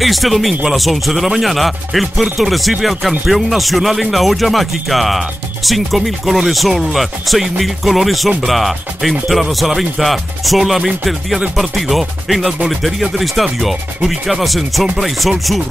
Este domingo a las 11 de la mañana, el puerto recibe al campeón nacional en la olla mágica. 5 mil colones sol, 6 mil colones sombra. Entradas a la venta solamente el día del partido en las boleterías del estadio, ubicadas en Sombra y Sol Sur.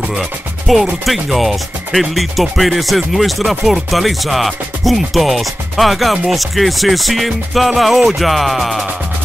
Porteños, el Lito Pérez es nuestra fortaleza. Juntos, hagamos que se sienta la olla.